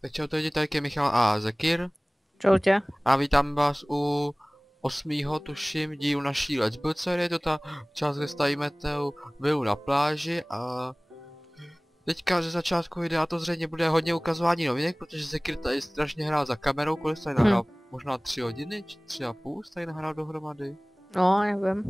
Tak čau, to je tady Michal a Zekir. Čau tě. A vítám vás u osmýho, tuším, dílu naší Let's Build série. Je to ta část, kde stavíme tu vilu na pláži a... Teďka ze začátku videa to zřejmě bude hodně ukazování novinek, protože Zekir tady strašně hrál za kamerou, kolik tady nahrál? Hmm. Možná tři hodiny, či tři a půl tady nahrál dohromady. No, nevím.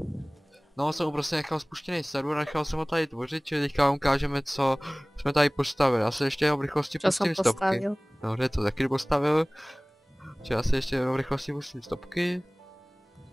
No, jsem mu prostě nechal spuštěný server, nechal jsem ho tady tvořit, čili teďka vám ukážeme, co jsme tady postavili. Já se ještě jenom v rychlosti Co pustím stopky. postavil? Dobře, to taky postavil. Či já se ještě jenom v rychlosti pustím stopky.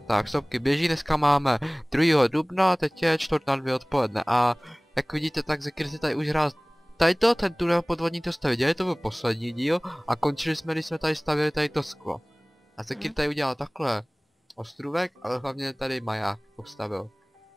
Tak, stopky běží, dneska máme 2. dubna, teď je čtvrt na dvě odpoledne a jak vidíte, tak Zekir si tady už hrál tady to, ten tunel podvodní to jste viděli, to byl poslední díl a končili jsme, když jsme tady stavili tady to sklo. A Zekir Mhm. tady udělal takhle ostrůvek, ale hlavně tady maják postavil.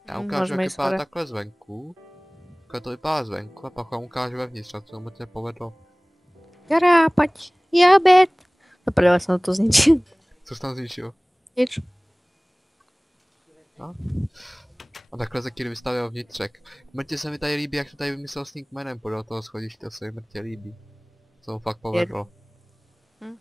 Já Mm, ukážu, jak vypadá skoro. takhle zvenku. Takhle to vypadá zvenku a pak vám ukážu vevnitř, co se mu to povedlo. Jara, pojď. Já bet. No prdele, jsem to zničil. Co jsi tam zvýšil? Nic. A takhle Zekir vystavil vnitřek. Mrtě se mi tady líbí, jak to tady vymyslel s tím kmenem podél toho schodiště, to se mi mrtě líbí. To mu fakt povedlo. Hm.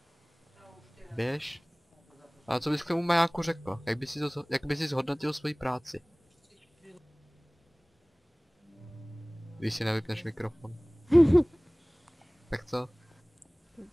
Běž. A co bys k tomu majáku řekl? Jak bys si, to, jak bys si zhodnotil svoji práci? Když si nevypneš mikrofon. tak co?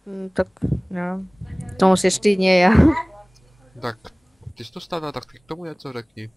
Mm, tak, no. To musíš ty, ne já. Tak, ty jsi to stavil, tak ty k tomu něco řekni.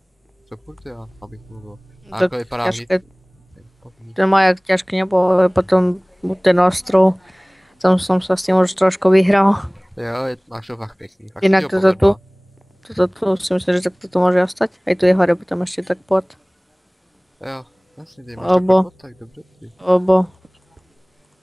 Co furt já, abych mluvil. A Tak jako vypadá Těžké, vnitř. ten maják ťažký nebol, ale potom ten ostrov, tam som sa s tým už trošku vyhral. Jo, je, máš to fakt pěkný. Fakt Jinak toto povedlo. tu, toto tu si myslím, že takto to môže ostať. Aj tu je hore potom ešte tak pod, Jo, jasně, Obo. tak dobře ty. obo.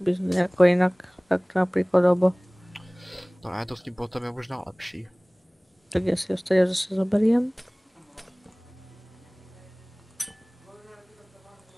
By nejako inak, tak napríklad obo. No ne, to s tím potom je možná lepší. Tak ja si ostať zase zoberiem.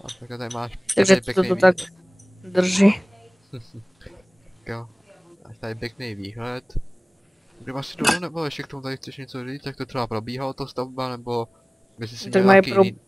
A tak tady máš Takže tady to výhled. tak drží. Jo, máš tady pěkný výhled. Máš si dolů, nebo ještě k tomu tady chceš něco říct, jak to třeba probíhalo to stavba, nebo jestli si Tak mají pro- jiný...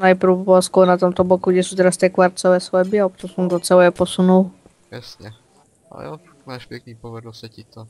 Najprv bola skôr na tomto boku, kde sú teraz tie kvarcové sleby a potom som to celé posunul. Jasně. Ale jo, máš pěkný, povedlo se ti to.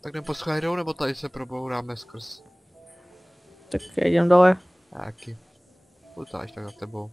Tak jdem po schajdou, nebo tady se probouráme skrz Tak ja idem dole. nějaký. Utáš tak za tebou.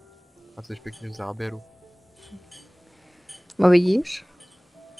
A jsi pěkně v záběru. Ma vidíš?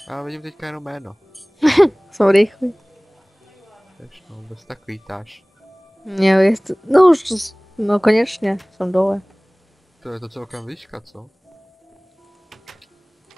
Já vidím teďka jenom jméno. Som rýchly. Víš, no, bez tak vítáš. Nie, je to... No už, no konečne, som dole. To je to celkem výška, co?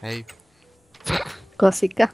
Hej, Klasika.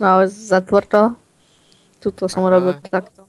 No ale zatvor to. Tuto som Takhle. robil takto.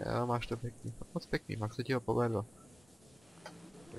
jo, máš to pěkný. Moc pěkný, Max se ti ho povedlo.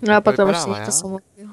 No a potom už si to som robil.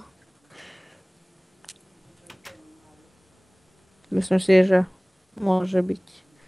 Myslím si, že môže byť.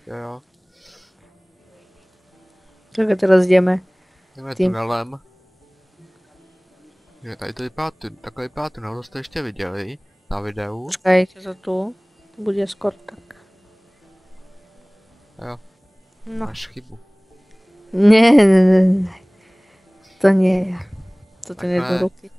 Jo, jo. Tak teraz ideme. Jdeme Tím. tunelem. Jo, tady to vypadá, takhle vypadá tunel, to jste ještě viděli na videu. Počkajte to tu. To bude skôr tak. Jo, No. máš chybu. Nie, ne, ne, ne. To nie je. Nie Takhle. do ruky.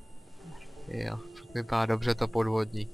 Jo, vypadá dobře to podvodní.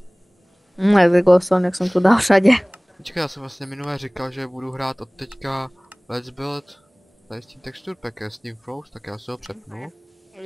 No, jak Glowstone, jak som tu dal všade. Počkej, já jsem vlastně minule říkal, že budu hrát od teďka Let's Build tady s tím texture packem, s tím Frost, tak já si ho přepnu.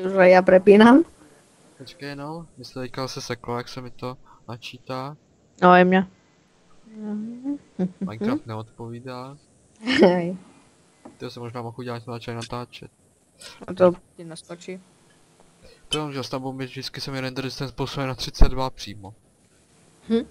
Už aj ja prepínam. Počkej jenom, mi se teďka se seklo, jak se mi to načítá. No aj mňa. Minecraft neodpovídá. To se možná mohu udělat, že začali natáčet. A to ti naskočí. To jenom, že stavbou mi vždycky se mi render distance posune na 32 přímo. Hm.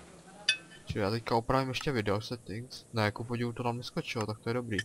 Čili já teďka opravím ještě video settings. Ne, jako podivu to nám neskočilo, tak to je dobrý.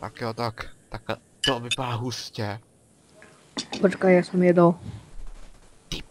Tak jo, tak. Tak to vypadá hustě. Počkaj, ja som jedol.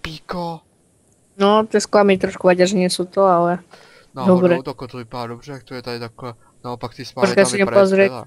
Ty píko. No, tie skla mi trošku vadia, že nie sú to, ale... No, Dobré. hodou to, to vypadá dobře, jak to je tady takhle. Naopak ty spály Počkej, tam vypadají skvěle.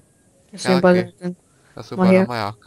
Ja si pozrieť ten... Já se Maják. maják.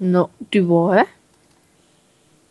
No, ty vole.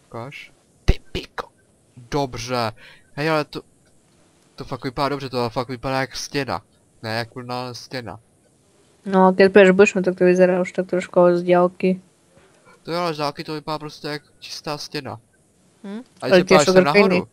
Ukáž. Ty píko. Dobře. Hej, ale to... To fakt vypadá dobře, to fakt vypadá jak stěna. Ne, jak plná stěna. No, keď pôjdeš bušom, tak to vyzerá už tak trošku z diálky. To jo, ale z dálky to vypadá prostě jak čistá stěna. Hm? A Ale když se sem grfiny. nahoru,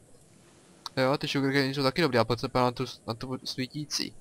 Jo, ty sugar cane jsou taky dobrý, a pojď se na tu, na tu svítící.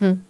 Hm.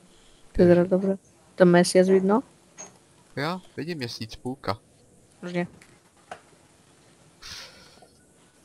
To je teda dobré. To mesiac vidno? Jo, vidím měsíc, půlka. Možně.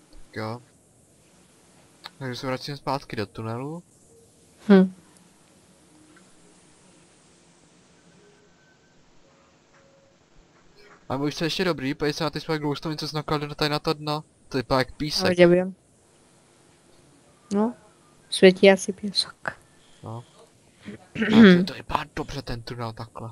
Tak jo. Takže se vracím zpátky do tunelu. Hm. A už se ještě dobrý, pojď se na ty svoje glowstone, co jsi nakladl tady na to dno. To vypadá jak Ale písek. kde vím. No. Světí asi pěsok. A to, to vypadá dobře ten tunel takhle.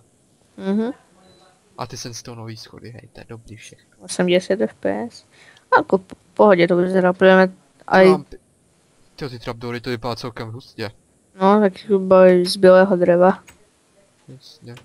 Mhm. A ty sandstoneový schody, hej, to je dobrý všechno. 80 fps. A jako v pohodě to vyzerá, protože aj, Mám ty... Tyjo, ty trapdoory to vypadá celkem hustě. no, tak byly z bílého dřeva. Jasně.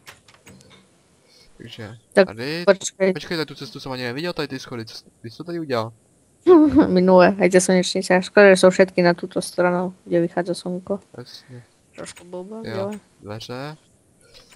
Takže, Tak tady... Počkej, Počkej, tady tu cestu jsem ani neviděl, tady ty schody, co, jsi- ty jsi to tady udělal? minule, aj tie slnečnice. Škoda, že jsou všetky na tuto stranu, kde vychádza slnko. Jasně. Trošku blbo, Jo. Dveře.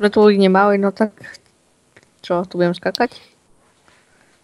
Sme tu ľudí nemali, no tak... Čo, tu budem skakať?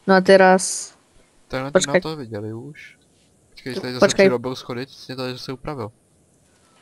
No a teraz... Tenhle Počkej. tunel to viděli už. Počkej, tady zase počkej. přirobil schody, přesně tady se upravil.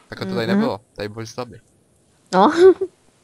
Tak to tady Mhm. nebylo, tady byly stavby. No,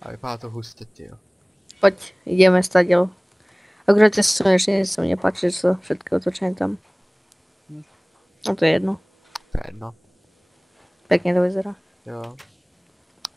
A vypadá to hustě, jo. Poď, ideme stadiaľ. Akurát tie slnečnice sa mi nepáči, že sú všetky otočené tam. No to je jedno. To je jedno. Pekne to vyzerá. Jo.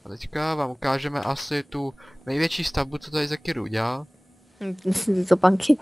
A teďka vám ukážeme asi tu největší stavbu, co tady Zekiru udělal. to panky.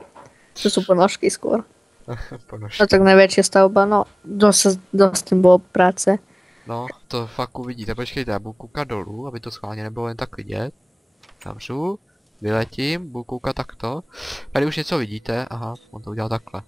To sú ponožky skôr. Ponož. No tak najväčšia stavba, no dosť, dosť tým bolo práce. No, to fakt uvidíte. Počkejte, já budu koukat dolů, aby to schválně nebylo jen tak vidět. Zavřu, vyletím, budu koukat takto. Tady už něco vidíte, aha, on to udělal takhle.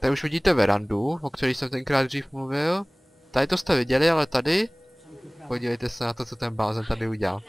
Tady už vidíte verandu, o které jsem tenkrát dřív mluvil. Tady to jste viděli, ale tady, podívejte se na to, co ten blázen tady udělal.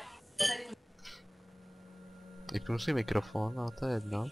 Vypnu si mikrofon, ale to je jedno.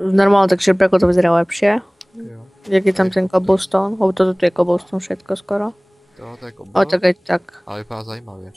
Normálne, takže preko to vyzerá lepšie. Jo, Jak je tam ten cobblestone, lebo toto tu je cobblestone všetko skoro. to, to je kombo, Ale tak aj tak. ale vypadá zajímavě.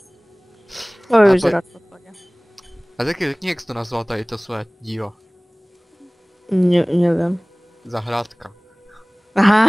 Vyzerá to v pohode. A taky řekni, jak jsi to nazval tady to své dílo. Ne, neviem. Zahrádka. Aha.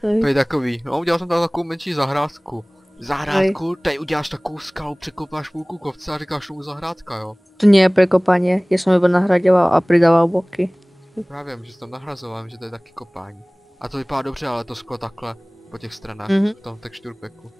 To je takový, no udělal jsem tam takovou menší zahrádku. Zahrádku, tady uděláš takovou skalu, překopáš půlku kovce a říkáš tomu zahrádka, jo. To nie je prekopanie, ja som iba nahraďoval a pridával boky. Právě, že jsi tam nahrazoval, že to je taky kopání. A to vypadá dobře, ale to sklo takhle, po těch stranách, Mhm. v tom texturpeku.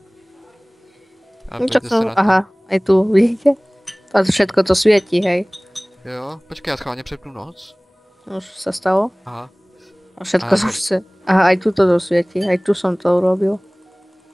A No tak aha, aj tu, vidíte? A to všetko to svieti, hej. Jo, počkej, já schválně přepnu noc. Už sa stalo. Aha, A všetko som chce. Aha, aj tu to svieti, aj tu som to urobil.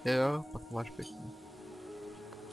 jo, pak to máš pěkný.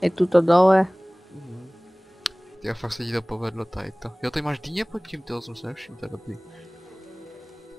Aj tu to dole. Mhm. Jo, fakt se ti to povedlo tady to. Jo, tady máš dýně pod tím, toho jsem se nevšiml, to je dobrý.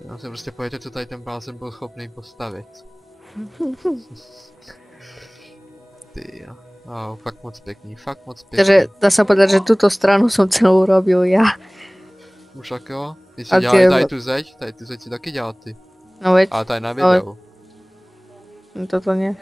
Já se prostě pojďte, co tady ten blázen byl schopný postavit. Ty jo. Oh, fakt moc pěkný, fakt moc pěkný. Takže dá sa povedať, že túto stranu som celou urobil ja. Už tak jo? Ty jsi dělal je- tady tu zeď, tady tu zeď si taky dělal ty. No veď, Ale tady na videu. no toto nie.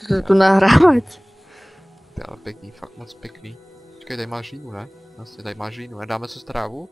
Toto tu nahrávať. Ty ale pěkný, fakt moc pěkný. Počkej, tady máš žínu, ne? Vlastně, tady máš žínu, ne? Dáme se trávu?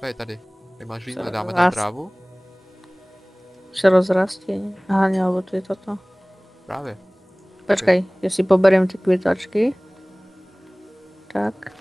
Tady, tady. Tady máš žínu, Co, dáme tam trávu? Sa rozrastie. nie? Aha, nie, lebo tu je toto. Právě. Počkaj, ja si poberiem tie květačky. Tak.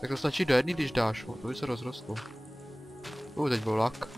Tak to stačí do jedný, když dáš, to by se rozrostlo. Uh, teď byl lak.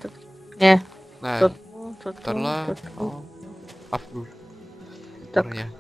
Nie, Ne, toto, toto, Tohle, toto. no. A už. Tak. Výborně.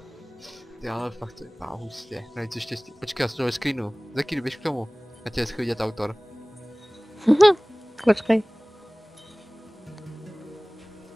Ty ale fakt to vypadá hustě. No nic štěstí. Počkej, já si to screenu. Zeky, běž k tomu. Na tě je vidět autor. Počkaj.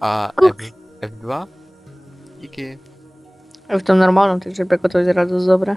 A. F, F2? Díky. Aj v tom normálnom, takže preko to vyzerá dosť dobre.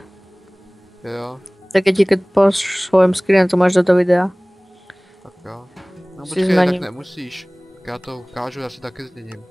Jo, Tak keď ti keď po svojom screenu to máš do toho videa. tak jo. No počkej, tak nemusíš. Tak já to ukážu, já si taky změním.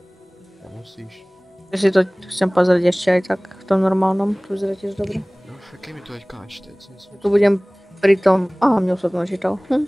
Nemusíš. Ja si to chcem pozrieť ešte aj tak v tom normálnom, to vyzerá tiež dobre. No, jaký mi to teďka načte, Tu budem pri tom... Aha, mňa sa to načítal. Hm,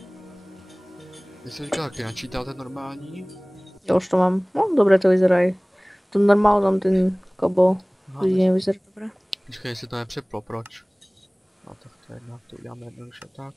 Ty jsi teďka taky načítal ten normální? ja už to mám. No, dobre to vyzerá aj. V tom normálnom ten kobol Ľudí nevyzerá dobre. Počkej, jestli to nepřeplo, proč? No tak to je jedno, to uděláme jednoduše tak.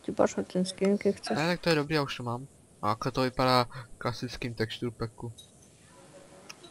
Ti pošle ten screen, keď chceš. Ne, tak to je dobrý, já už to mám. A takhle to vypadá klasickým texture packu.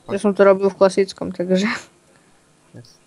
Ja som to robil v klasickom, takže... Jasně.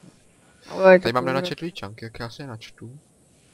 Ale Tady mám nenačetlý čanky, jak já si je načtu.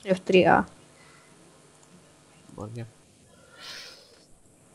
Je v 3A. Výborně.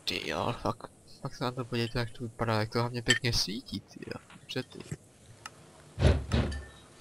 Ty jo, fakt, fakt se na to podívejte, jak to vypadá, jak to hlavně pěkně svítí, ty jo. Dobře ty.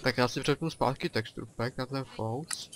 Tak já si přepnu zpátky texturu pack na ten Falls.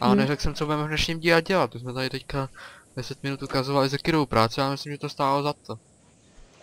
A Hmm. neřekl jsem, co budeme v dnešním díle dělat, to jsme tady teďka 10 minut ukazovali Zekirovou práci, ale myslím, že to stálo za to.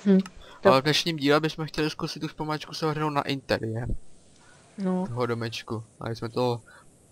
Hm, tak. Ale v dnešním díle bychom chtěli zkusit už pomaličku se vrhnout na interiér No. toho domečku. A jsme to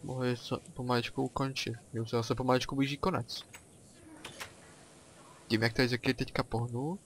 mohli co- pomaličku ukončit. Mě už se zase pomaličku blíží konec. Tím jak tady Zeky teďka pohnul,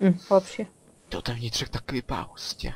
Hm, lepšie. to ten vnitřek tak vypadá hustě.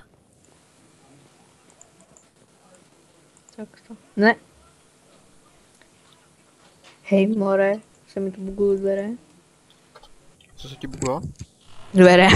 Tak to. Ne. Hej, more. Se mi tu bugují dvere. Co se ti buglo? Dvere.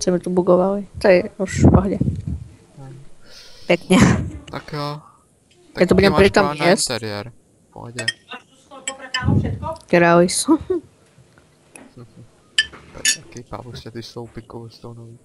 Se mi tu bugovaly. To je už v pohodě. Pěkně. Tak jo. Ja to jaký budem plán na jesť. interiér? V Pohodě. Králi jsou. Tak vypadá hustě ty sloupy cobblestoneový.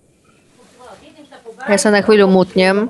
Já se na chvíli mutněm.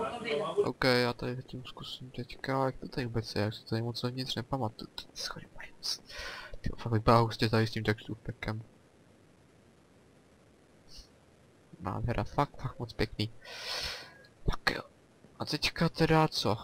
OK, já tady zatím zkusím teďka, jak to tady vůbec je, jak se tady moc vnitř nepamatuju. Ty schody. Ty fakt vypadá hustě tady s tím texturpekem. Nádhera, fakt, fakt moc pěkný. Tak jo. A teďka teda co?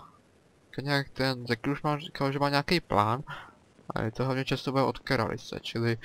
Nějak ten, Zekl už má říkal, že má nějaký plán. A je to hlavně často bude od Keralise, čili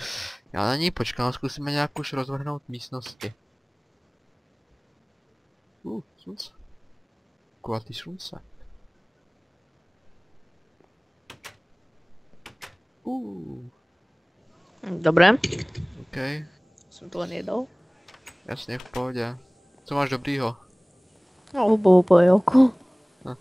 já na ní počkám zkusíme nějak už rozvrhnout místnosti. Uh, slunce. Kulatý slunce. Uh, Dobré. OK, Jsem to len jedol. jasně v pohodě. Co máš dobrýho? No, hubu, bojovku. Tak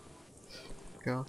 jo.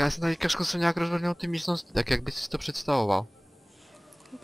Já jsem teďka zkusil nějak rozvrhnout ty místnosti, tak jak bys si to představoval?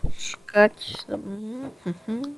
Počkať. Mhm.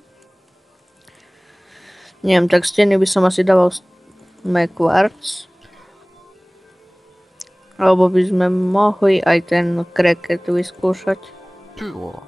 Neviem, tak steny by som asi dával sme kvarc. Alebo by sme mohli aj ten kreket vyskúšať. Ty vole.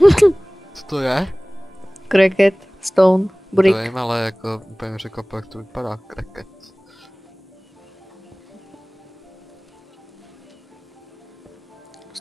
Co to je? Kreket, stone, brick. Nevím, ale jako úplně překvapilo, jak to vypadá, kreket.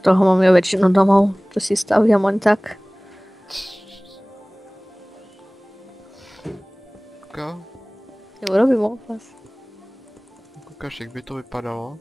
Toho mám ja väčšinu domov. To si staviam len tak. Ko? Ja urobím opas. Koukáš, jak by to vypadalo?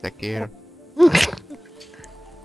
Tak je.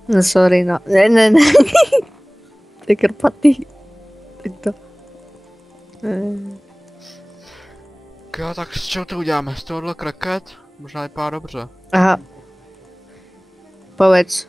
No sorry, no. Ne, ne, ne. to je krpatý. Tak to. Jo, tak z čeho to uděláme? Z tohohle kreket? Možná vypadá dobře. Aha. Povedz.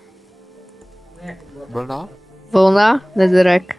Vlna? Vlna, nedrek.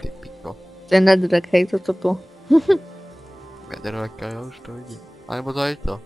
Ty píko. To je nedrek, hej, toto tu. Vedrleka, jo, už to vidím. A nebo tady to.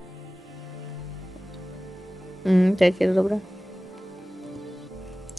Mm, to je tiež dobré.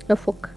No fuk.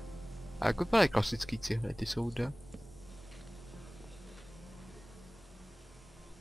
A jak vypadají klasický cihly, ty jsou kde?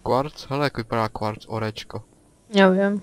Kvarc? Hele, jak vypadá kvarc orečko. Neviem.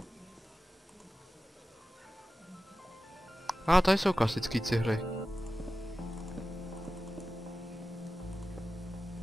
A tady jsou klasický cihly.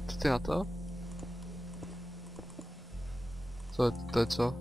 Co ty na to? Co, to je co?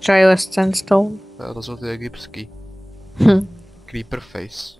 Chilest sandstone. To, je- to jsou ty egyptský. Hm. Creeper face.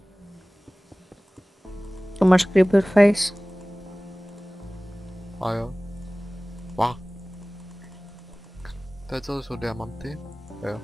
Tu máš creeper face. A jo. Wow. To je co, to jsou diamanty? Jo.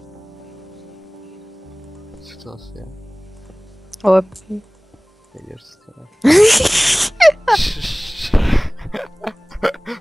Co to asi je? Teda.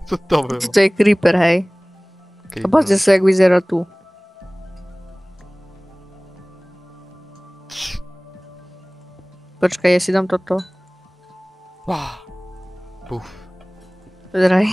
Co to bylo? To je creeper, hej. A Creeper. pozri sa, jak vyzerá tu. Počkaj, ja si dám toto. Wow. Puf. Pozeraj.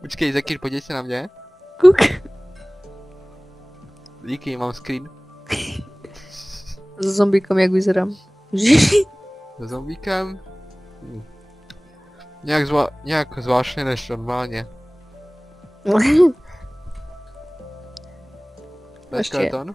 Počkej, Zekir, podívej se na mě. Kuk. Díky, mám screen. S zombíkom, jak vyzerám. Se zombíkem. Hm. Nějak, zvla nějak zvláštně než normálně. To je Ještě. skeleton?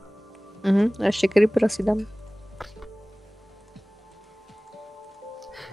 Mhm, a ještě creepera si dám.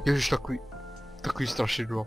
Ježiš, takový, takový strašidlo.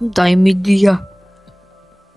Daj mi dia.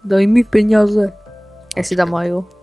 Daj mi peniaze. Ja si dám moju.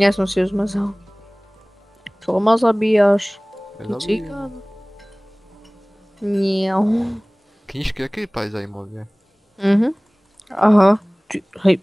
Ja som si ju zmazal. Čo ma zabíjaš? Nezabíjí. Cigán? Nie. Knížky taky vypadají zajímavě. Mhm. Aha. Či, hej.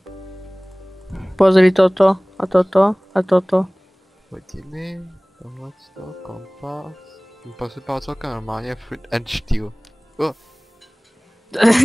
Pozri toto, a toto, a toto. Hodiny, tohle to, kompas. Kompas vypadá celkem normálně, fruit and steel.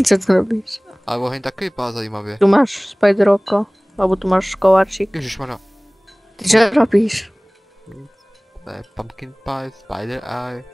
Čo tu robíš? Ale oheň taky vypadá zajímavě. Tu máš spider oko, alebo tu máš kováčik. Ježišmana, Ty čo robíš? to je pumpkin pie, spider eye,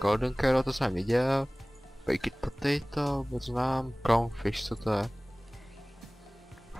golden carrot, to jsem viděl. Baked potato, vůbec znám, clownfish, co to je?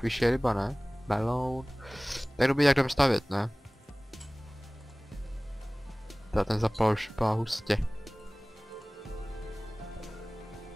Fish je ryba, ne? Melon. Tak dobrý, jak jdem stavět, ne? Teda ten zapal vypadá hustě.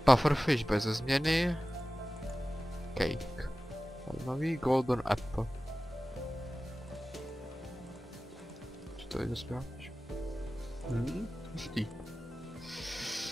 Pufferfish bez změny. Cake. Zajímavý golden apple. To je zpěváč? Hmm, hustý.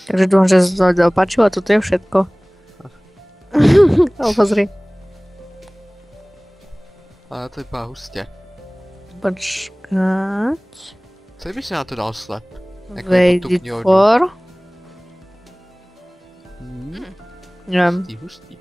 Takže dúfam, že sa to páčilo a toto je všetko. Ale pozri. Ale to vypadá hustě. Počkať. Co bych si na to dal slep? Jako Wait to it knihovnu. for. Hmm, Neviem, hustý, hustý.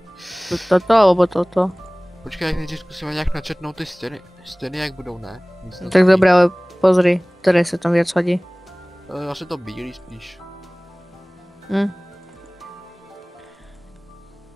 to, toto alebo toto. Počkej, jak nejdřív zkusíme nějak načetnout ty stěny. Stěny jak budou, ne? Nic No, tak dobré, ale pozri, ktoré sa tam viac hodí. Eh, Asi to bílý spíš. Hm.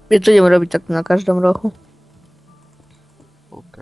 Ja to idem robiť tak na každom rohu. OK.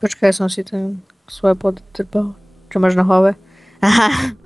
Počkaj, ja som si ten svoje podtrbal. Čo máš na hlave? Aha,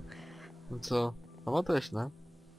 No co? Pamatuješ, ne?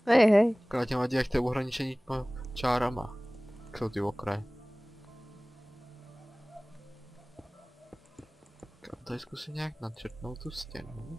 hej, hej. Akorát těm vadí, jak to je ohraničení čárama. Jsou ty okraje. Tady zkusím nějak načrtnout tu stěnu.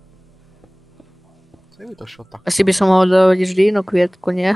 Co by to šlo tak? Asi by som mohol dávať vždy inú kvietku, nie?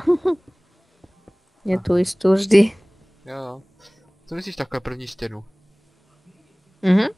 Nie tú istú vždy. Jo. Co myslíš takhle první stěnu? Mhm.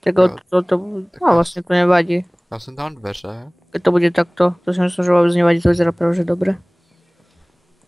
Tak Jo. to, to, Tak no vlastne to nevadí. Já jsem tam dveře. Keď to bude takto, to si myslím, že vôbec nevadí, to vyzerá práve, že dobre.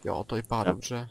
Jo, to vypadá dobře.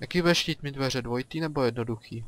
Jaký budeš chtít mít dveře, dvojitý nebo jednoduchý?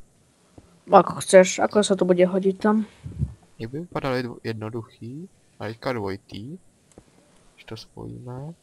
Ako chceš, ako sa to bude hodiť tam? Jak by vypadaly dvo- jednoduchý a teďka dvojitý? Když to spojíme.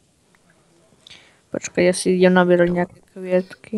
Počkaj, ja si idem nabierať nejaké kvietky.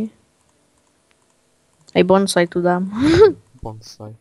Aj bonsai tu dám. Bonsai.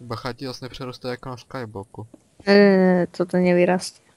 Bacha ti zase nepřeroste jako na skyblocku. Ne, ne, ne, toto nevyrastie.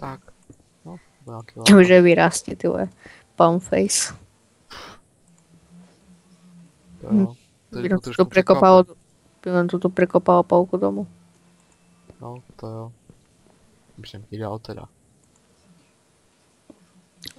Tak. No, to To vyrastie, ty vole. Palm face. To jo. To je to nám toto prekopalo polku domu. překvapení. No, to jo. Už jsem ideál teda.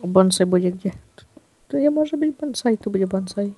Bonsai bude kde? Tu nemôže byť bonsai, tu bude bonsai.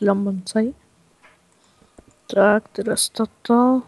Dám bonsai. Tak, teraz toto.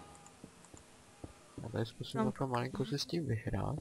Já tady zkusím No. takhle malinko se s tím vyhrát.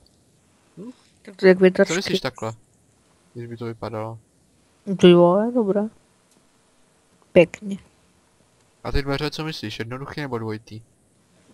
Tak to je Co květačky. myslíš takhle? Když by to vypadalo. Ty vole, dobré. Pekne. A ty dveře, co myslíš? Jednoduchý nebo dvojitý?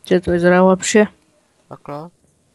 Že to vyzerá lepšie. Takhle?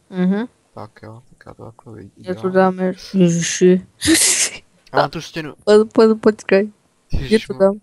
Mhm. Tak jo, tak já to takhle vidím. Ja tu dáme... Ježiši. A na tu stěnu. Po, po, počkaj, kde Ježiš, to dám?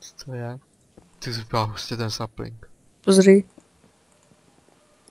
co to je? Ty jsi vypadá hustě ten sapling. Pozri.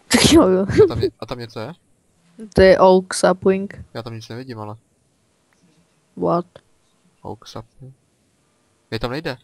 Tak jo, jo. A tam, je, a tam něco je? To je oak sapling. Já tam nic nevidím, ale. What? Oak sapling. Je tam nejde.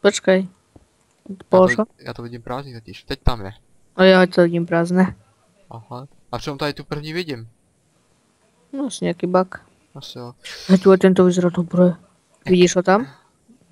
Počkaj. Já Polož to, já to vidím prázdný totiž. Teď tam je. A ja to vidím prázdne. Aha. A přitom tady tu první vidím. No, asi nejaký bug. Asi jo. A tu tento vyzerá dobre. Vidíš ho tam?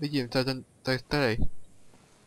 Vidím, to je ten, to je který.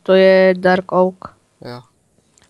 To je Dark Oak. Jo.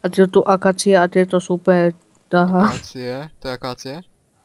A tieto tu akacia a tieto sú úplne... Aha. Akácie, to je akácie?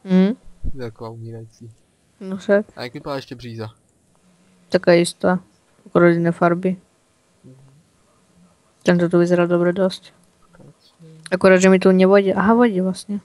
Mhm. To je taková umírající. No však, A jak vypadá ještě bříza? Taká istá. Akorát iné farby. Tento tu vyzerá dobre dosť. Akorát, že mi tu nevodí. Aha, vodí vlastne.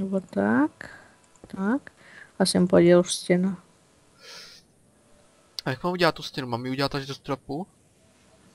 Lebo tak. Tak. A sem půjde už stěna. A jak mám udělat tu stěnu? Mám ji udělat až do stropu?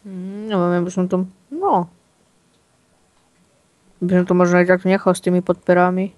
Mm, nevím, by som to... No. By som to možno aj takto nechal s tými podperami.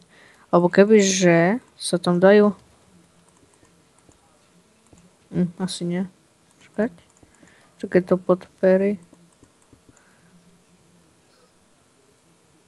Alebo keby, že sa tam dajú... Hm, asi nie. Čakať. Čakaj to podpery.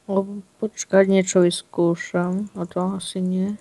Alebo počkať, niečo vyskúšam. A to asi nie.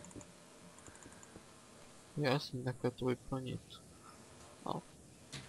Jasně, takhle to vyplnit. No.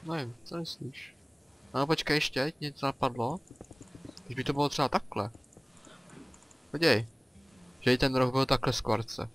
Nevím, co myslíš? No počkej ještě, něco napadlo. Když by to bylo třeba takhle. Podívej. Že i ten roh byl takhle z kvarce.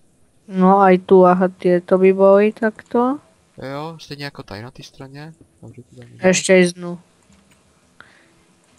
No aj tu, aha, tieto by boli takto. Jo, stejně jako tady na té straně. Dobře, to tam A Ešte aj z dnu.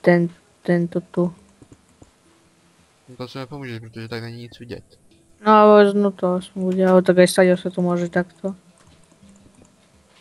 Ten, tento tu. No To se nepomůžeš, protože tak není nic vidět. No ale to bude, ale tak aj stade sa to môže takto.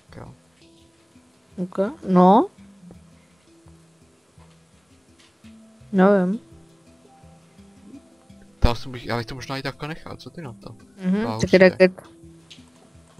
Tak jo. Ok, no. Nevím. Dal jsem bych, já bych to možná i takhle nechal, co ty na to? Mhm, určitě. raket.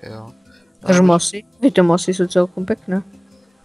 Jo. Takže Ale mosy. Hej, ty mosy sú celkom pekné.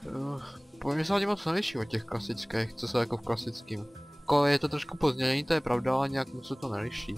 Uh, po mně se ani moc neliší od těch klasických, co jsou jako v klasickým. Jako je to trošku pozdění, to je pravda, ale nějak moc se to neliší.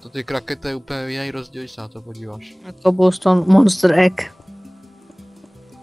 To ty kraket to je úplně jiný rozdíl, když se na to podíváš. Cobblestone Monster Egg.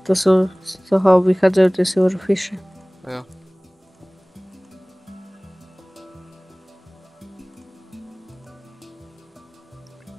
To sú, z toho vychádzajú tie silverfishy. Jo.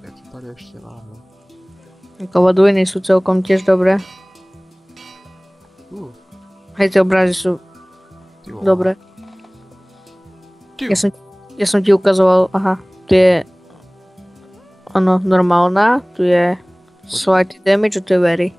Je to tady ještě máme. Kovaduiny sú celkom tiež dobré. Uh, Hej, tie obrazy ty vole. dobré. Ty Ja som, ja som ti ukazoval, aha, tu je ono normálna, tu je slight damage a tu je very.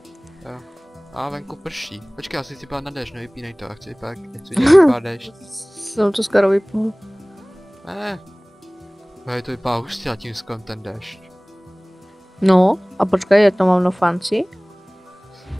A venku prší. Počkej, já si pát na déšť, nevypínej to, já chci vypadat, chci vidět vypadá déšť. Som to skoro vypnul. Ne. Hej, to vypadá hustě a tím sklem ten déšť. No, a počkaj, ja to mám na fancy.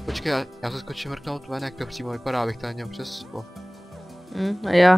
Počkej, já, já se skočím mrknout ven, jak to přímo vypadá, abych to neměl přes sklo. Mm, a ja,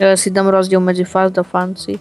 ja si dám rozdiel medzi fast a fancy.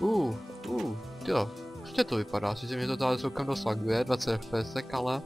Uh, uh, jo, ještě to vypadá, sice mě to tady celkem dost laguje, 20 fps, ale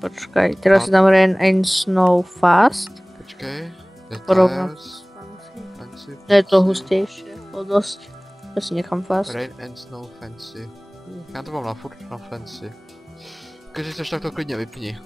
Počkaj, teraz si dám rain and snow fast. počkej. Details, fancy, Je to fancy, hustejšie, o dosť. Ja si nechám fast. Rain and snow fancy. Já to mám na furt na fancy. Když chceš, tak to klidně vypni.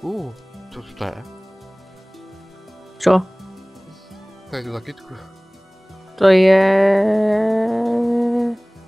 Uh, co to je? Čo? To je tu za kytku. To je...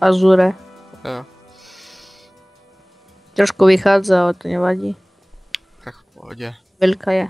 Azure. Jo, Trošku vychádza, ale to nevadí. tak v pohodě. Veľká je.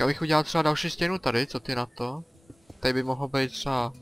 Já bych udělal třeba další stěnu tady, co ty na to? Tady by mohlo být třeba...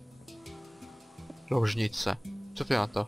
Ložnice. Co ty na to?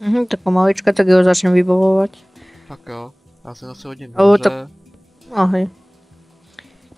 Mhm, taká malička, tak ju začnem vybavovať. Tak jo, já se zase hodím Ale to- dobře. A hej.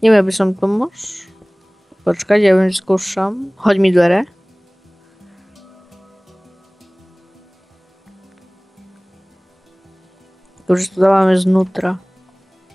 Neviem, aby som to mož... Počkať, ja viem, skúšam. Hoď mi dvere. Už to dávame znútra.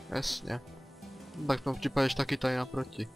Jasně. Tak v tom případě ještě taky tady naproti.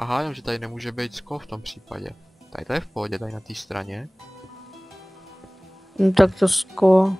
Aha, jenom že tady nemůže být sklo v tom případě. Tady to je v pohodě, tady na té straně. No tak to sklo.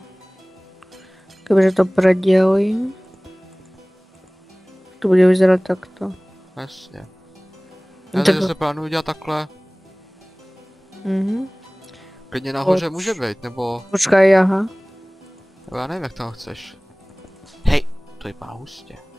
Kebyže to predelím. To bude vyzerať takto. Jasně. No Já tak- tady zase plánuju dělat takhle. Mhm. Klidně nahoře Poč- může být, nebo... Počkaj, aha. nebo já nevím, jak to chceš. Hej, to je hustě.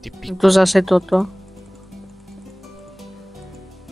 Ty pí... To zase toto.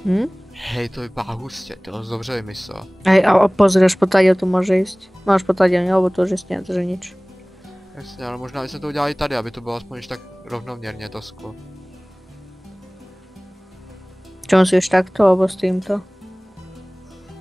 Hm? Hej, to vypadá hustě, to je dobře vymyslel. Hej, a, pozri, až po tady to môže ísť. No až po tady, alebo to ísť nie, takže nič. Jasně, ale možná bychom to udělali tady, aby to bylo aspoň tak rovnoměrně to sklo. Čo musíš takto, alebo s týmto?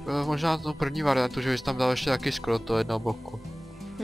E, možná to první variantu, že bys tam dal ještě taky sklo toho jednoho bloku.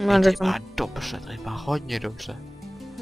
No, to že vypadá dobře, to vypadá hodně dobře.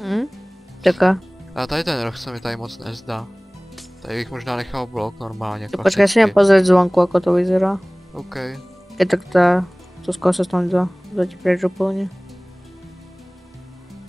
Hm? Taká. A tady ten roh se mi tady moc nezdá. Tady bych možná nechal blok normálně, To počkaj, si idem pozrieť zvonku, ako to vyzerá. OK. Keď tak tá... To skôr sa tam dá dať preč úplne.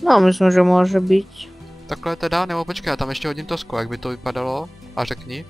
No, myslím, že môže byť. takhle teda, nebo počkej, já tam ještě hodím to sklo, jak by to vypadalo? A řekni.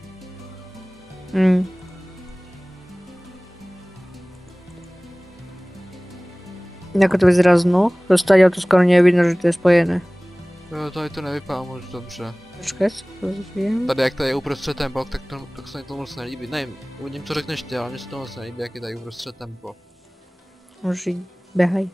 Mm. Jako to vyzerá z dnu? Dostať to skoro nie je vidno, že to je spojené. Jo, tady to nevypadá moc dobře. Počkej, si to rozbijem. Tady jak tady je uprostřed ten blok, tak, to, tak se mi to moc nelíbí. Nevím, uvidím co řekneš ty, ale mně se to moc nelíbí, jak je tady uprostřed ten blok. Jít, běhaj.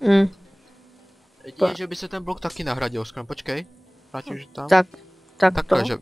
Mm, Jedině, že by se ten blok taky nahradil, skoro, počkej. Vrátím, že tam. tak, tak to. Takhle, že...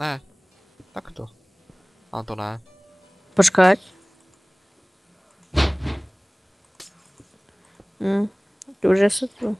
Ne. Tak to. A to ne. Počkať. Mm, to už je světlo.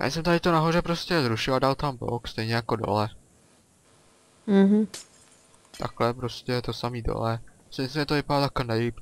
Já jsem tady to nahoře prostě zrušil a dal tam blok, stejně jako dole. Mhm. Takhle prostě to samý dole. Si myslím, že to vypadá takhle nejlíp.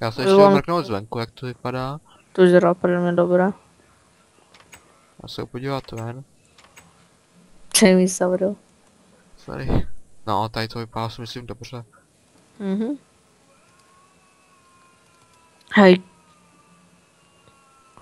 Já se ještě mrknout zvenku, jak to vypadá. To vyzerá podle mě dobré. Já se podívat ven. Co mi zavřel. Tady. No, tady to vypadá si myslím dobře. Mhm. Hej,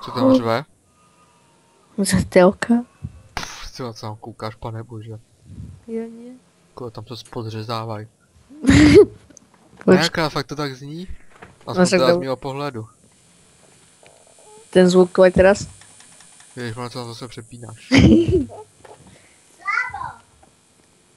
Co tam řve? zatelka. Co na co tam koukáš, pane bože. Jo, nie. Koho tam to spodřezávají. Poč, Nějaká fakt to tak zní? No, Aspoň však teda z to- mého pohledu. ten zvuk tvoj teraz? Víš, ono co tam zase přepínáš.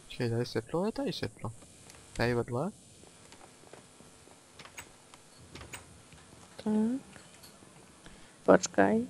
Čekaj, tady světlo, je tady světlo. Tady vedle? Tak. Počkaj.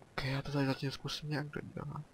Ok, já to tady zatím zkusím nějak dodělat.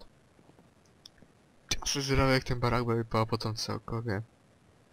Já se zvědavý, jak ten barák bude vypadat potom celkově.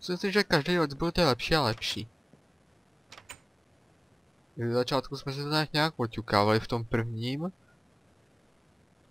Myslím že každý let bude lepší a lepší. V začátku jsme se to nějak, oťukávali v tom prvním.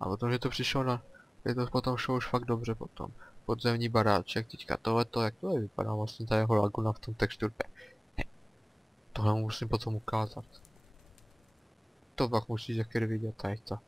A potom, že to přišlo na... Je to potom šlo už fakt dobře potom. Podzemní baráček, teďka tohleto, jak to je vypadá vlastně ta jeho laguna v tom texturpe. Tohle mu musím potom ukázat. To pak musíš taky vidět, tady to.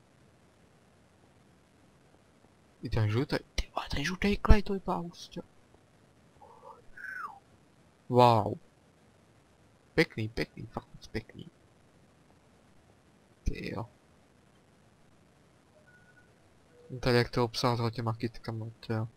I ten žlutý, ty vole, ten žlutý klej, to vypadá hustě. Wow. Pěkný, pěkný, fakt moc pěkný. Ty jo. Tady jak to obsáhl těma kytkama, ty jo.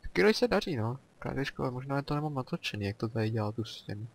Taky se daří, no. Škoda, možná to nemám natočený, jak to tady dělá tu stěnu.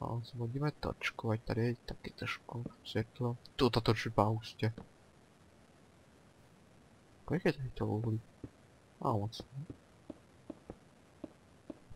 No, zvodíme točku, ať tady je taky trošku světlo. Tu ta točba hustě. Kolik je tady to uhlí? A moc. ne?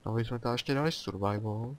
No my jsme tam ještě dali survival.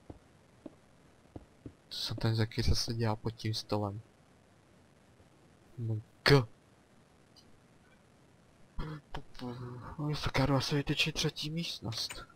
Co ten Zeky zase dělá pod tím stolem? No G. No já jdu asi vytyčit třetí místnost.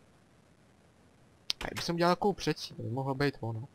Tady bych udělal takovou přecí, to by mohlo být ono.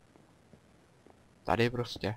Tady prostě.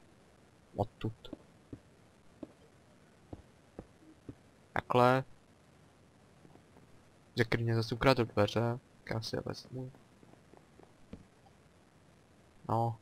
Odtud. Takhle. Řekl mě zase ukradl dveře, tak já si je vezmu. No.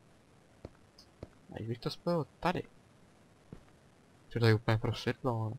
A když bych to spojil tady. To tady úplně pro světlo, ale.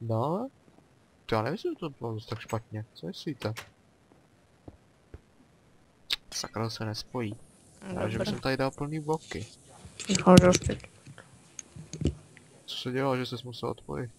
No. To já nevím, že to bylo zase tak špatně. Co myslíte? Sakra se nespojí. Takže bych jsem tady dal plný bloky. Co se dělalo, že se musel odpojit?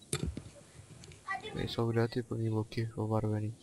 Tady jsou kde ty plný bloky obarvený.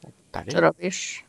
Tak Tady? Co robíš?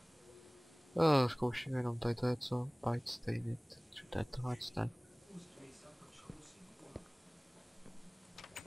Oh, zkouším jenom tady to je co? Byte stained. Co to je tohle ten?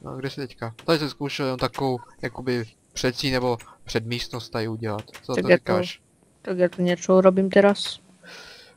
No kde jsi teďka? Tady jsem zkoušel jenom takovou, jakoby předcí nebo předmístnost tady udělat. Co Tak to je to- říkáš? Tak ja tu niečo urobím teraz.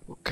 OK.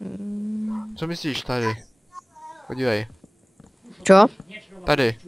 Mm. Co myslíš tady? Podívej. Čo? Tady.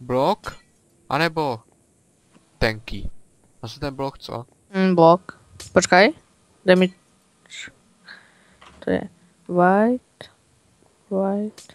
Blok? A nebo tenký? Asi ten blok, co? Mm, blok. Počkaj. Daj mi... To je white. White.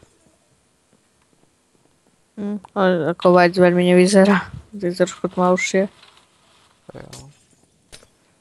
Mm, ale ako white veľmi nevyzerá. Je trošku tmavšie. Jo.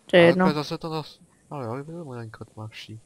To je Ale jedno. zase to zase... Ale jo, bylo malinko tmavší.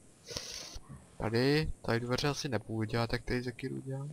Tady, tady dveře asi nepůjdu dělat, tak tady zeky jdu dělat.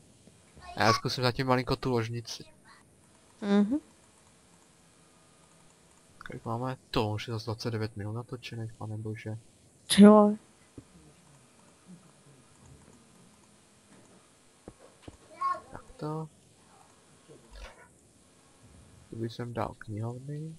A já zkusím zatím malinko tu ložnici. Mhm. Kolik máme? To už je zase 29 minut natočených, pane bože. Jo. Tak to. Tu bych jsem dal knihovny.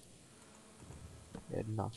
Jedna.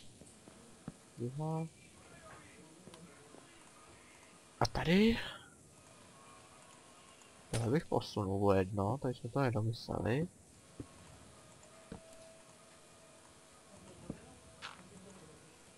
Druhá. A tady? Tohle bych posunul o jedno, tady jsme to nedomysleli.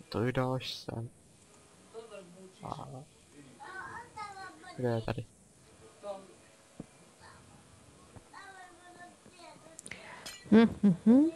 To jde až sem. A... Kde je tady? Hm, hm, hm.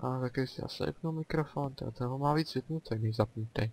A taky si asi vypnu mikrofon, to toho má víc vypnutý než zapnutý.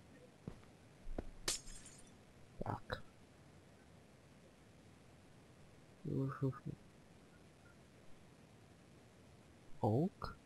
Tak. Uf. Ouk.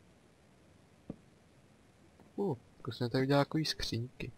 Uh, zkusíme tady udělat takový skřínky.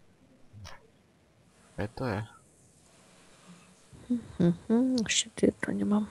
Kde to je? Hm, hm. Ještě ty to nemám.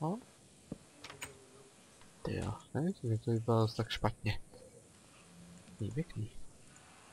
No? Ty jo, nevidím, že to vypadá tak špatně. Není pěkný.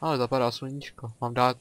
Ale zapadá sluníčko. Mám dát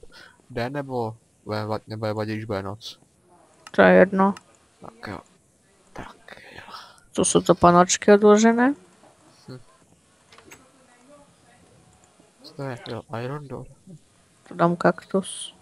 den nebo bude, nebo je vadí, když bude noc? To je jedno. Tak jo. Tak jo. Tu jsou to panočky odložené. Co to je? Jo, Iron Door. Tu dám kaktus.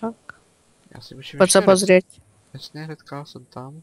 Tak, Já si myslím, pojď se pozrieť. Jasně, hnedka jsem tam.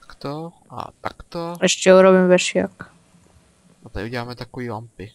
Takto a takto. Ešte urobím vešiak. A tady uděláme takový lampy.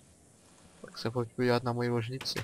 Tak se pojď podívat na moji ložnici.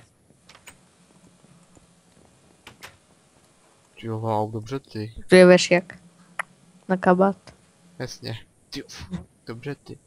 Jo, wow, dobře ty. Tu je vešiak. Na kabát. Jasně. Ty, dobře ty.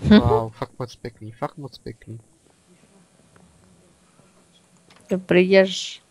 Wow, fakt moc pěkný, fakt moc pěkný. Ty prídeš...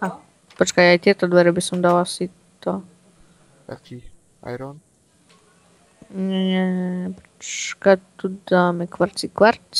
A, počkaj, aj tieto dvere by som dala si to. Jaký? Iron? Nie, nie, nie, počkaj, tu dáme kvarci kvarc.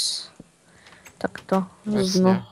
Takto, z dnu. Jasně.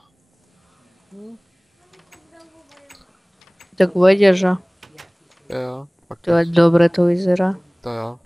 Tak vojde, že? Jo, fakt To je dobre to vyzerá. to jo.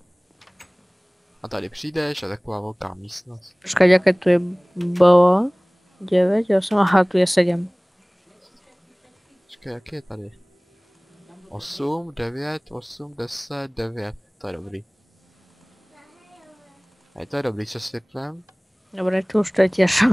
A tady přijdeš a taková velká místnost. Počkaj, aké tu je bolo? 9, 8, aha, tu je 7. Počkej, jaký je tady? 8, 9, 8, 10, 9. To je dobrý. Hej, to je dobrý, co si typnem? Dobre, tu už to je tiež.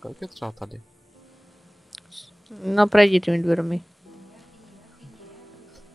Kolik je třeba tady? No prejdi tými dvermi.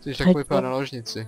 Jsi Hej, takový to- vypadá na ložnici.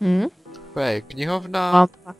Hm? Hej, knihovna, Lampa.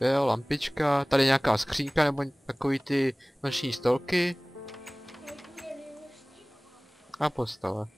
jo, lampička, tady nějaká skřínka nebo takový ty noční stolky. A postava.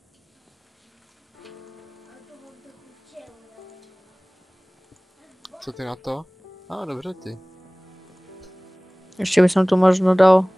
Co ty na to? A dobře ty. Ešte by som tu možno dal.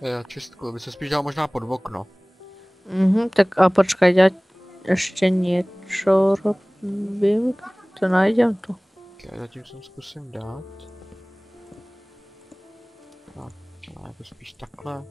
Jo, čistku, by se spíš dal možná pod okno. Mhm, tak a počkaj, ja ešte niečo robím. To nájdem tu. Já zatím jsem zkusím dát. No, jako spíš takhle.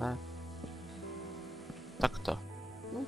Ne. Takto. Hm.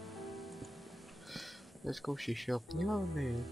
Vyzkoušíš, jo, knihovny.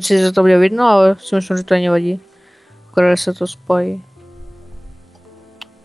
Sice to bude vidno, ale si myslím, že to nevadí. Akorát sa to spojí.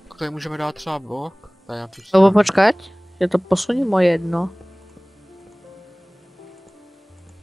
Tak tady můžeme dát třeba blok. Tady na tu Lebo stranu. počkať, ja to posuniem o jedno.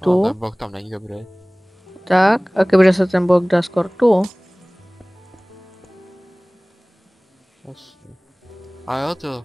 tu. No, ten blok tam není dobrý. Tak, a kebyže sa ten blok dá skôr tu, Jasně. A jo, to.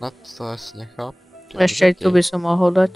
Na to jasně, cháp. To je ešte aj dobrý. tu by som mohol dať.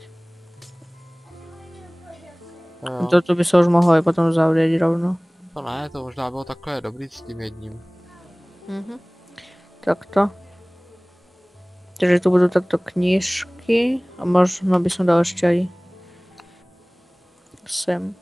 Jo, Toto by sa už mohlo aj potom zavrieť rovno. to ne, to možná bylo takhle dobrý s tím jedním. Mhm. Takto. Takže tu budú takto knižky a možno by som dal ešte aj sem.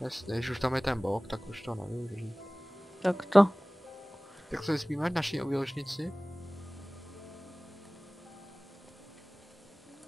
Jasně, když už tam je ten blok, tak už to nevyužijí. Takto. Tak co vyspíme v naší obiložnici?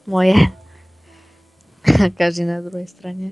Moje. Každý na druhej strane.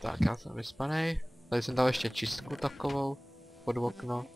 Tak, já jsem vyspanej. Tady jsem dal ještě čistku takovou pod okno.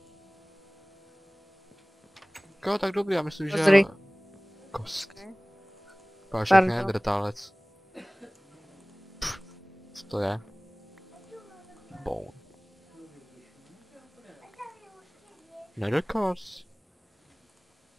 Jo, tak dobrý, já myslím, že... Pozri. Kost. Páš, Pardon. jak drtálec. Pff, Co to je? Bone. Nedokaz.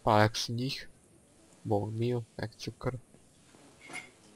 Pá, jak sníh. Bone meal, jak cukr.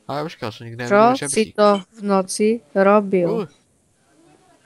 Ale počkej, já jsem neviděl Čo si žebřík. to v noci robil? Uh,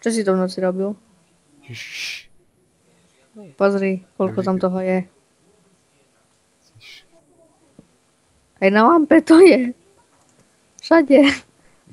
Čo si to v noci robil? ježiš. Pozri, koľko tam toho je. Aj na lampe to je. Všade.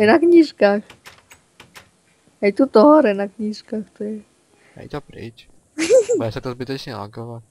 Aj na knižkách. Aj tuto hore na knižkách to je. Dej to pryč. Bude se to zbytečně lagovat.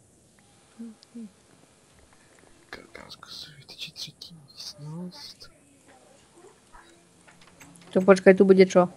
Kárkázku si vytyčí třetí místnost. Čo počkaj, tu bude čo?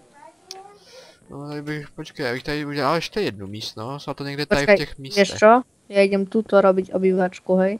No tady bych, počkej, já bych tady udělal ještě jednu místnost a to někde tady v těch místech. čo? Ja idem tuto robiť obývačku, hej.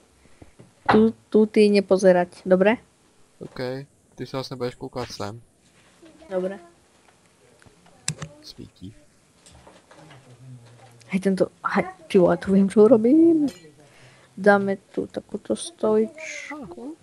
Tu, tu ty nepozerať, dobre? OK, ty se vlastně budeš koukat sem. Dobre. Svítí. Hej, tento, hej, ty vole, tu viem, čo urobím. Dáme tu takúto stoličku.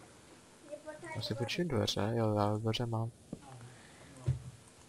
Asi počím dveře, jo, já dveře mám.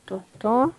Toto.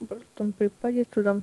V tom prípade tu dám...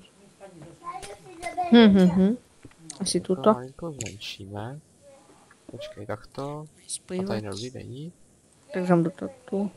Hm, hm, hm. Asi To tuto. malinko zmenšíme. Počkej, takto. A tady nový není. Tak dám do to tu.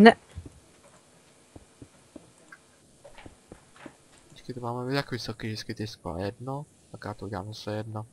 Ne, Počkej, to máme jak vysoký vždycky ty skla. Jedno. Tak já to udělám zase jedno.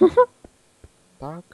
tak.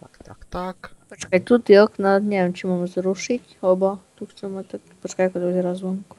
Tak, tak, tak. počkaj, tu tie okna, neviem, či mám zrušiť, lebo tu chceme tak... Počkaj, ako to vyzerá zvonku.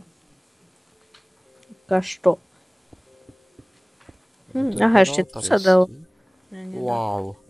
Ukáž to. Hm, aha, ešte tu sa dalo. stín. Ne, ne, Wow.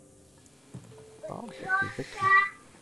Pěkný.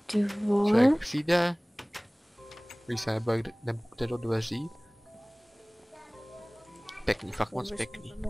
Ty vole. Člověk přijde, když se nebude kde, nebo kde do dveří. Pěkný, fakt moc pěkný.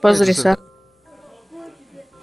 Pozri sa.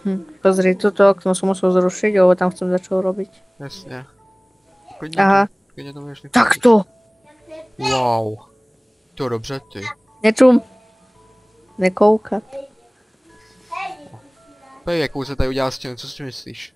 Hm, pozri, toto okno som musel zrušiť, lebo tam chcem začal robiť. Jasně. Klidně Aha. to, klidně to můžeš nechat. Takto! Wow. To dobře ty. Nečum. Nekoukat. Pej, jakou se tady udělal stěnu, co si myslíš?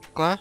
Takhle?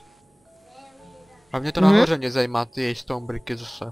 Hlavně to Mhm. nahoře mě zajímá, ty jej stone bricky zase.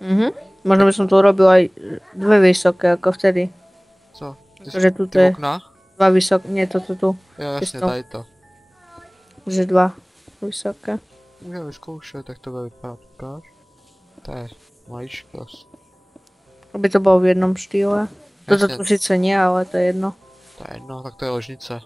Mhm. Možno by som to urobil aj dve vysoké, ako vtedy. Co? Ty, Takže tu ty okna? dva vysoké, nie toto tu, Jo, jasně, to. tady to. že dva vysoké. Můžeme vyzkoušet, jak to bude vypadat, ukáž. To je maličkost. Aby to bolo v jednom štýle. Toto tu síce nie, ale to je jedno. to je jedno, tak to je ložnice.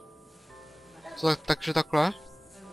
Co, tak, takže takhle?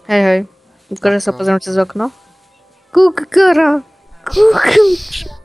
Hej, hej. Ukáže sa, No. pozriem cez okno. Kukara. Kukuč.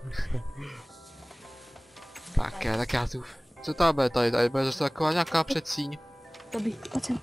Tak je, tak já tu... Co tam bude tady? Tady bude zase taková nějaká předsíň. Tobi, poď sem.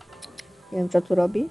Neviem, čo tu robí.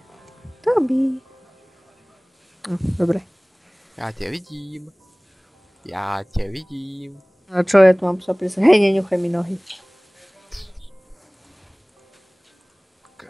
Tobi. Hm, dobre. Já tě vidím. Já tě vidím. No čo ja tu mám sa prísať? Hej, neňuchaj mi nohy.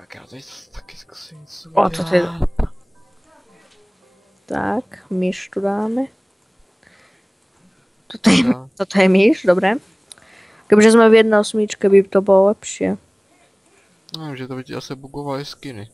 Tak já tady taky zkusím něco O, to ty- udělat. Tak, myš tu dáme. Toto je, No, toto je myš, dobre. Kebyže sme v jednej osmičke, by to bolo lepšie. No, že to by ti asi bugovaly skiny.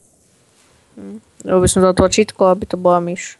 Lebo by som dal tlačítko, aby to bola myš.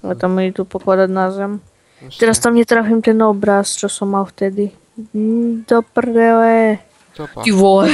Ale tam mi tu pokladať na zem. Jasně. Teraz tam netrafím ten obraz, čo som mal vtedy. Mm, Do prdele. Co pak? Ty vole.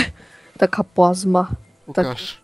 Taká plazma. Ukáž.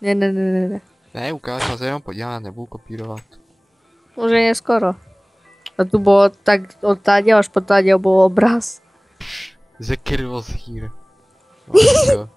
Ne, ne, ne, ne, ne. Ne, ukáž, já se jenom podívám, nebudu kopírovat. Už je neskoro. A tu bolo tak od tádia až po tádia bol obraz. The kid was here. No.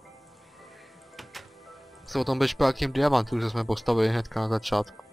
Se o tom budeš pát tím diamantů, že jsme postavili hnedka na začátku.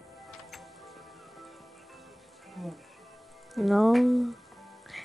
No.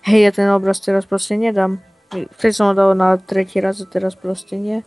Hej, ja ten obraz teraz proste nedám. Vtedy som ho dal na tretí raz a teraz proste nie.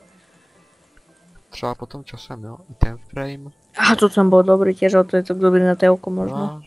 Třeba potom časem, jo. I ten frame. Aha, tu tam bol dobrý ale to je tak dobrý na telko možno. Dva.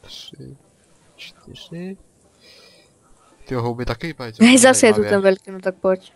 tři, čtyři. Ty houby taky. Hej, celkem zase je tu ten velký, no tak pojď.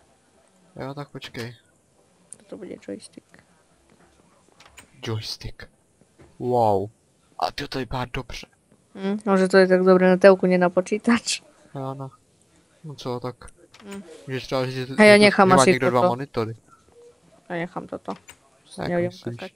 Jo, tak počkej. To bude joystick. Joystick. Wow. A ty to vypadá dobře. Hm, no, že to je tak dobré na telku, ne na počítač. Jo, no. No co, tak. Hm. Můžeš třeba říct, že, A já nechám že má asi někdo dva toto. monitory. A nechám toto. Jak myslíš?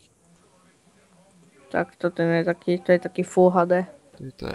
Tak to ten je taky, to je taky Full HD. Tady to je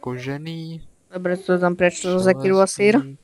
kožený, Dobre, to tam preč to zakýru sír. železný,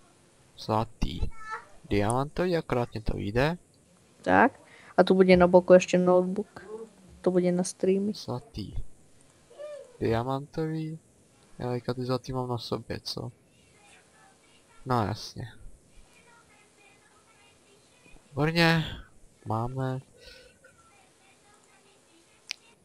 Zlatý. Diamantový, akorát mě to vyjde. Tak. A tu bude na boku ešte notebook. To bude na streamy. Zlatý. Diamantový. Já teďka ty zlatý mám na sobě, co? No jasně. Výborně. Máme.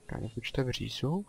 Káně počte v řízu.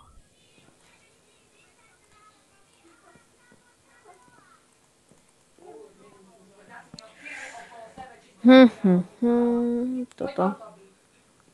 Hm, hm, hm, toto.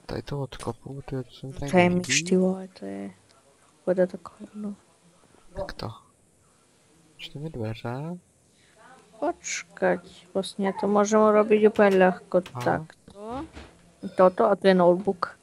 Tady to odkopu, to je to jsem tady To je myš, ty vole, to je... Bude tak hovno. Tak to. Čte mi dveře. Počkať, vlastne to môžem urobiť úplne ľahko Aha. takto. Toto a tu je notebook.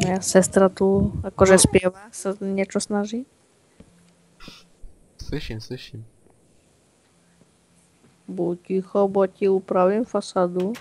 Moja sestra tu akože spieva, sa niečo snaží. Slyším, slyším. Buď ticho, bo ti upravím fasádu.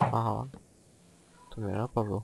Aha. To mě napadlo.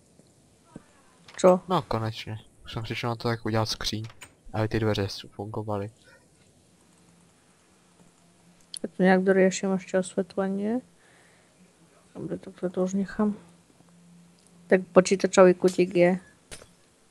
Čo? No konečně. Už jsem přišel na to, jak udělat skříň. Aby ty dveře fungovaly. Ja tu nejak doriešim ešte osvetlenie. Dobre, tak to už nechám. Tak počítačový kutík je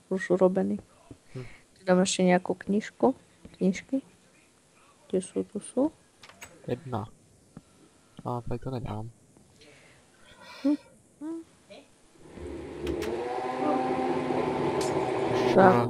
už urobený. Hm. Dám ešte nejakú knižku. Knižky. Kde sú, tu sú. Jedna. A tady to nedám. Tak.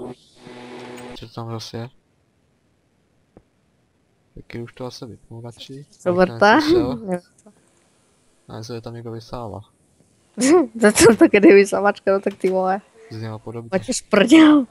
Co tam zase je? Taky už to asi vypnu radši. Roberta? Co je tam někdo vysává. Za to také nevysavačka, no tak ty vole. Z něho podobně. Máte šprděl.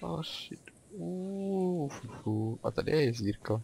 Oh shit. Uuu, fu, fu. A tady je jezírko.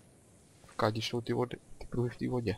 Vkádí šou ty vody, ty pruhy v té vodě.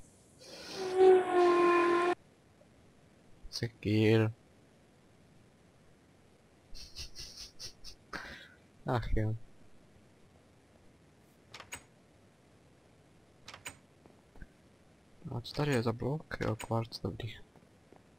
Sekýr. Ach jo. A co tady je za blok? Jo, kvarc, dobrý.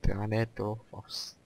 Ty a ne to, fast.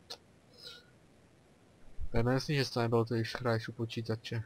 Je jasný, že to nebylo hraješ u počítače.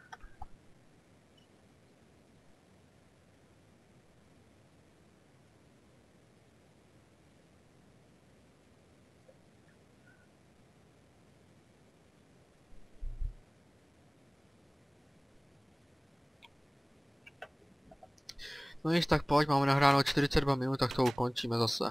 No již tak pojď, máme nahráno 42 minut, tak to ukončíme zase.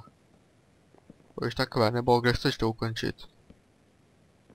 Budeš takové, nebo kde chceš to ukončit?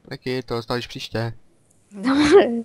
Taky, to stavíš příště. Dobre.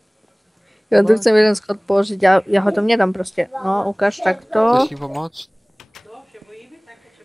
Ja tu chcem jeden schod položiť, ja, ja ho tam nedám proste. No, ukáž takto. Chceš jim pomoct?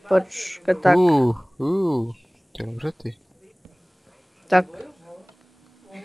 Počkaj, tak, Uh, uh, ty dobře ty. tak.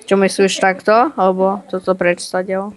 Čo myslíš takto? Alebo toto preč stadio?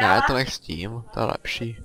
Ne, to nech s tím, to je lepší.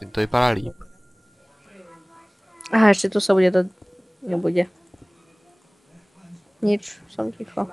S tím to vypadá líp. Aha, ešte tu sa bude to... Nebude. Nič, som ticho.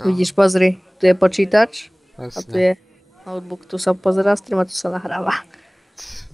Jo, Vidíš, pozri, tu je počítač a tu jasně. je notebook, tu sa pozerá stream a tu sa nahráva.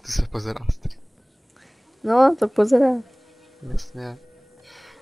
Ty se pozerá. No, to pozerá. Jasně.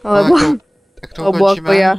Alebo, No, to, jak to alebo ako ukončíme? ja.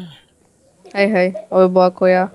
hej, hej, alebo ako ja.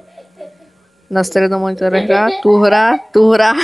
Na strednom monitore hrá, tu hrá, tu hrá.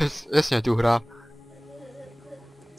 Jas- Jasně, tu hra.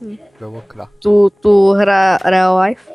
Hm. Do okna. Tu, tu hrá Real Life.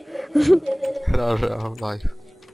Hra real life.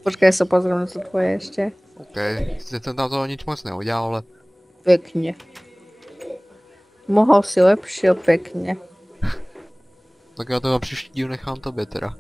Počkaj, sa pozriem na to tvoje ešte. OK, jsem tam toho nic moc neudělal, ale Pekne. Mohol si lepšie, pekne. tak já to na příští díl nechám tobě teda.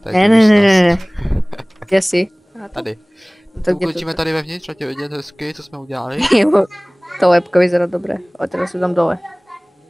Tady Ne, ne, ne, ne, ne. Kde si? Aha, tu. Tady. No, Tak ukončíme tady vevnitř, ať je vidět hezky, co jsme udělali. Ta webka vyzerá dobre. A teraz ju dám dole.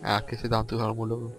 A jak si dám tu helmu dolů.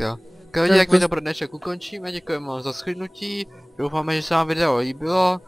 Jo. Jak my to pro dnešek ukončíme, děkujeme vám za shrnutí, doufáme, že se vám video líbilo.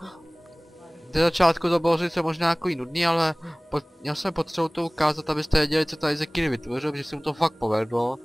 Ze začátku to bylo sice možná jako nudný, ale po, měl jsem potřebu to ukázat, abyste věděli, co tady Zekiny vytvořil, že se mu to fakt povedlo.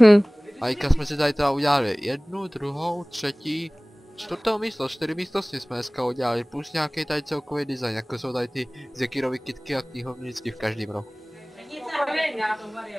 Hm. A jsme si tady teda udělali jednu, druhou, třetí, čtvrtou místo, čtyři místnosti jsme dneska udělali, plus nějaký tady celkový design, jako jsou tady ty Zekirovy kitky a knihovničky v každém rohu.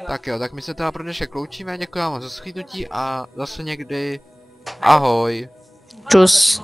Tak jo, tak my se teda pro dnešek loučíme, děkuji vám za shlídnutí a zase někdy ahoj. Čus.